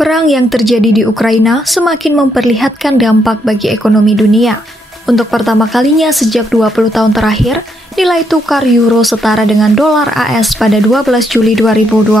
Perang yang terjadi di Ukraina semakin memperlihatkan dampak bagi ekonomi dunia. Untuk pertama kalinya sejak 20 tahun terakhir, nilai tukar euro setara dengan dolar AS pada 12 Juli 2022.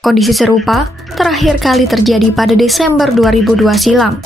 Kondisi serupa terakhir kali terjadi pada Desember 2002 silam.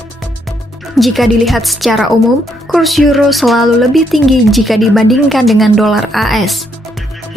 Jika dilihat secara umum, kurs euro selalu lebih tinggi jika dibandingkan dengan dolar AS.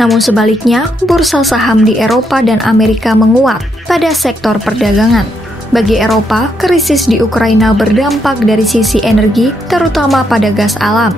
Namun sebaliknya, bursa saham di Eropa dan Amerika menguat pada sektor perdagangan. Bagi Eropa, krisis di Ukraina berdampak dari sisi energi, terutama pada gas alam.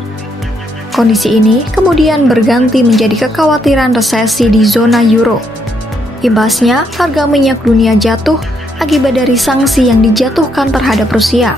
Kondisi ini kemudian berganti menjadi kekhawatiran resesi di zona euro. Imbasnya, harga minyak dunia jatuh akibat dari sanksi yang dijatuhkan terhadap Rusia.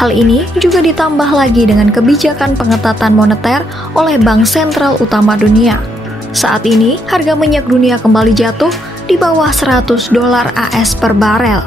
Hal ini juga ditambah lagi dengan kebijakan pengetatan moneter oleh Bank Sentral Utama Dunia. Saat ini, harga minyak dunia kembali jatuh di bawah 100 dolar AS per barel.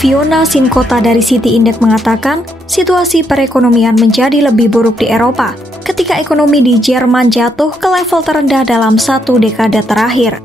Fiona Sinkota dari City Index mengatakan, situasi perekonomian menjadi lebih buruk di Eropa ketika ekonomi di Jerman jatuh ke level terendah dalam satu dekade terakhir.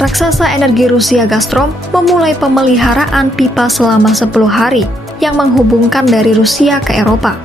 Raksasa energi Rusia Gazprom memulai pemeliharaan pipa selama 10 hari yang menghubungkan dari Rusia ke Eropa.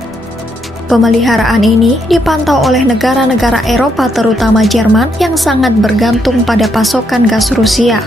Pemeliharaan ini dipantau oleh negara-negara Eropa terutama Jerman yang sangat bergantung pada pasokan gas Rusia.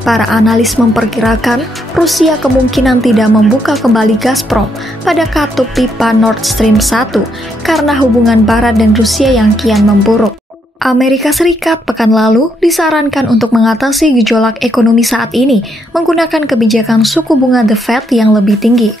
Para analis memperkirakan Rusia kemungkinan tidak membuka kembali Gazprom pada katup pipa Nord Stream 1 karena hubungan Barat dan Rusia yang kian memburuk. Amerika Serikat pekan lalu disarankan untuk mengatasi gejolak ekonomi saat ini menggunakan kebijakan suku bunga The Fed yang lebih tinggi.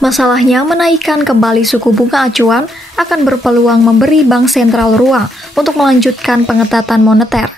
Masalahnya, menaikkan kembali suku bunga acuan akan berpeluang memberi bank sentral ruang untuk melanjutkan pengetatan moneter.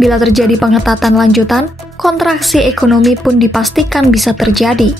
Bila terjadi pengetatan lanjutan, kontraksi ekonomi pun dipastikan bisa terjadi.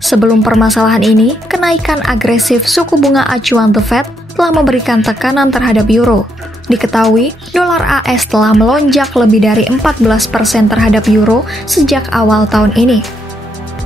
Sebelum permasalahan ini, kenaikan agresif suku bunga acuan The Fed telah memberikan tekanan terhadap euro. Diketahui, dolar AS telah melonjak lebih dari 14% terhadap euro sejak awal tahun ini.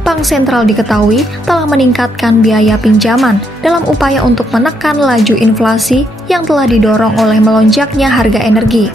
Bank sentral diketahui telah meningkatkan biaya pinjaman dalam upaya untuk menekan laju inflasi yang telah didorong oleh melonjaknya harga energi.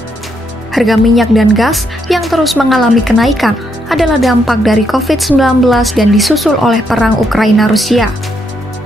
Harga minyak dan gas yang terus mengalami kenaikan adalah dampak dari COVID-19 dan disusul oleh perang Ukraina-Rusia.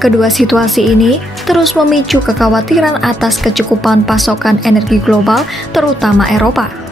Kedua situasi ini terus memicu kekhawatiran atas kecukupan pasokan energi global, terutama Eropa.